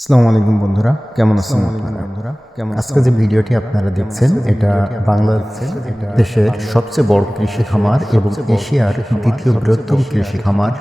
আসসালামু আলাইকুম বন্ধুরা কেমন আছেন আপনারা? বন্ধুরা কেমন আজকে যে ভিডিওটি আপনারা দেখছেন এটা বাংলাদেশের সবচেয়ে বড় কৃষি খামার এবং এশিয়ার দ্বিতীয় বৃহত্তম কৃষি খামার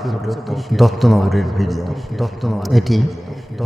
দত্তনগরের ভিডিও। দত্তনগর এটি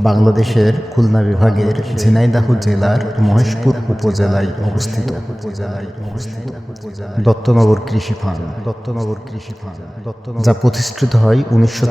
বাংলাদেশের খুলনা বিভাগের ঝিনাইদহ জেলার মহেশপুর উপজেলায় অবস্থিত। দত্তনগর কৃষি ফার্ম। দত্তনগর কৃষি ফার্ম যা প্রতিষ্ঠিত হয় উনিশশো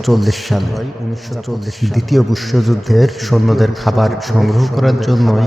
সালে। উনিশশো চল্লিশ দ্বিতীয় বিশ্বযুদ্ধের সৈন্যদের খাবার সংগ্রহ করার জন্যই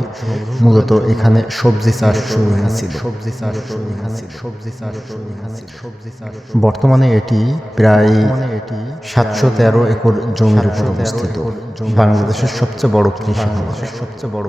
মূলত এখানে সবজি চাষ শুরু হয়েছিল। সবজি সবজি সবজি বর্তমানে এটি প্রায় সাতশো তেরো একর জমির উপর অবস্থিত। বাংলাদেশের সবচেয়ে বড় কৃষি খামার সবচেয়ে বড়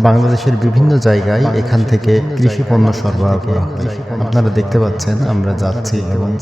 বাংলাদেশের বিভিন্ন জায়গায় এখান থেকে কৃষি পণ্য সরবরাহ করা হয়। আপনারা দেখতে পাচ্ছেন, আমরা যাচ্ছি এবং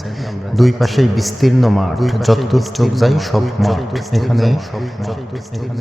দুই পাশেই বিস্তীর্ণ মাঠ, যতদূর চোখ যাই সব মাঠ। এখানে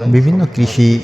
বিভিন্ন কৃষি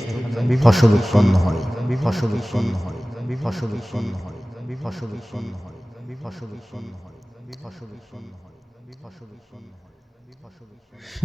ফসল উৎপন্ন হয়। ফসল উৎপন্ন হয়। ফসল উৎপন্ন হয়। ফসল উৎপন্ন হয়। ফসল উৎপন্ন হয়। ফসল উৎপন্ন হয়। ফসল উৎপন্ন হয়।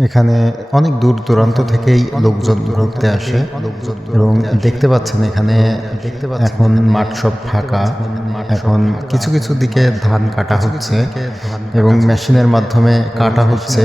এখানে অনেক দূর দূরান্ত থেকেই লোকজন ঘুরতে আসে লোকজন এবং দেখতে পাচ্ছেন এখানে দেখতে এখন মাঠ সব ফাঁকা। এখন কিছু কিছু দিকে ধান কাটা হচ্ছে এবং মেশিনের মাধ্যমে কাটা হচ্ছে।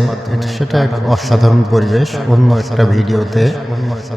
সেটা এক অসাধারণ পরিবেশ। অন্য একটা ভিডিওতে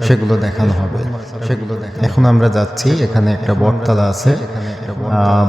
সেগুলো দেখানো হবে। সেগুলো এখন আমরা যাচ্ছি। এখানে একটা বটতলা আছে।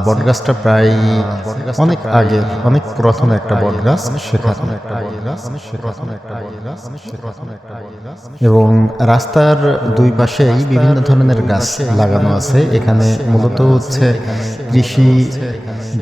বটগাছটা প্রায় অনেক আগে, অনেক পুরাতন একটা বটগাছ। সেখানে একটা বটগাছ এবং রাস্তার দুই পাশেই বিভিন্ন ধরনের গাছ লাগানো আছে। এখানে মূলত হচ্ছে কৃষি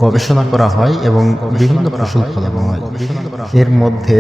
গবেষণা করা হয় এবং বিভিন্ন ফসল ফলানো হয়। এর মধ্যে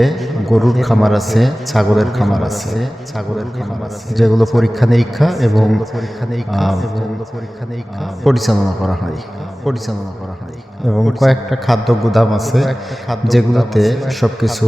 গরুর খামার আছে, ছাগলের খামার আছে ছাগলের খামার আছে যেগুলো পরীক্ষা নিরীক্ষা এবং পরীক্ষা নিরীক্ষা পরিচালনা করা হয়। পরিচালনা করা হয়। এবং কয়েকটা খাদ্য গুদাম আছে যেগুলোতে সবকিছু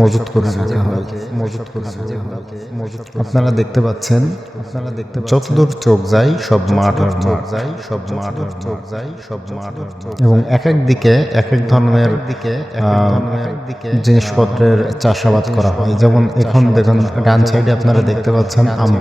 মজুত করে রাখা হয়। মজুত করে রাখা আপনারা দেখতে পাচ্ছেন আপনারা দেখতে যতদূর চোখ যায় সব মাঠ আর মাঠ। যায় সব মাঠ আর চোখ যায় সব মাঠ আর চোখ এবং এক এক দিকে এক এক ধরনের দিকে জিনিসপত্রের চাষাবাদ করা হয়। যেমন এখন দেখুন ডান সাইডে আপনারা দেখতে পাচ্ছেন আম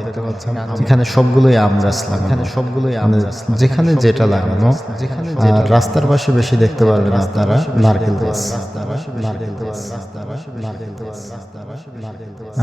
দেখতে পাচ্ছেন এখানে সবগুলোই আম গাছ লাগানো। এখানে সবগুলোই আম যেখানে যেটা লাগানো যেখানে আর রাস্তার পাশে বেশি দেখতে পারবেন আপনারা, নারকেল গাছ।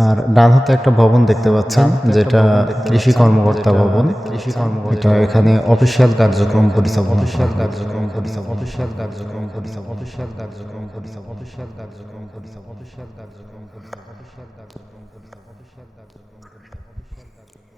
আর ডান হাতে একটা ভবন দেখতে পাচ্ছেন, যেটা কৃষি কর্মকর্তা ভবন। কৃষি কর্মকর্তা এটা এখানে অফিসিয়াল কার্যক্রম পরিচালনা অফিসিয়াল কার্যক্রম পরিচালনা অফিসিয়াল কার্যক্রম পরিচালনা অফিসিয়াল কার্যক্রম পরিচালনা অফিসিয়াল কার্যক্রম পরিচালনা অফিসিয়াল কার্যক্রম পরিচালনা অফিসিয়াল কার্যক্রম পরিচালনা অফিসিয়াল কার্যক্রম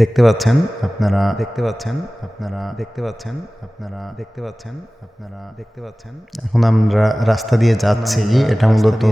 দেখতে পাচ্ছেন আপনারা দেখতে পাচ্ছেন আপনারা দেখতে পাচ্ছেন আপনারা দেখতে পাচ্ছেন আপনারা দেখতে পাচ্ছেন। এখন আমরা রাস্তা দিয়ে যাচ্ছি এটা মূলত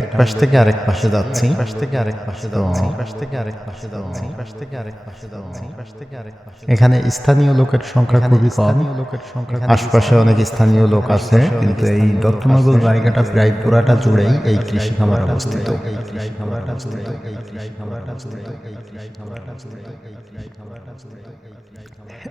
এক পাশ থেকে আরেক পাশে যাচ্ছি পাশ থেকে আরেক পাশে যাচ্ছি পাশ থেকে আরেক পাশে যাচ্ছি পাশ থেকে আরেক পাশে যাচ্ছি পাশ থেকে আরেক পাশে এখানে স্থানীয় লোকের সংখ্যা খুবই কম। লোকের সংখ্যা আশপাশে অনেক স্থানীয় লোক আছে কিন্তু এই দত্তনগর জায়গাটা প্রায় পুরাটা জুড়েই এই কৃষি খামার অবস্থিত। এই কৃষি খামারটা অবস্থিত। এই কৃষি খামারটা অবস্থিত। এই কৃষি অবস্থিত।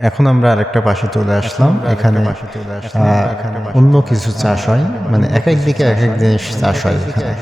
এখন আমরা আরেকটা পাশে চলে আসলাম। এখানে অন্য কিছু চাষ হয়। মানে এক এক দিকে এক এক জিনিস চাষ হয় এখানে।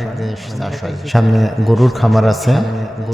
সামনে গরুর খামার আছে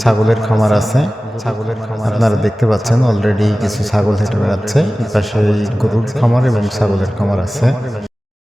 ছাগলের খামার আছে। ছাগলের খামার আপনারা দেখতে পাচ্ছেন অলরেডি কিছু ছাগল হেঁটে বেড়াচ্ছে। এই পাশে গরুর খামার এবং ছাগলের খামার আছে।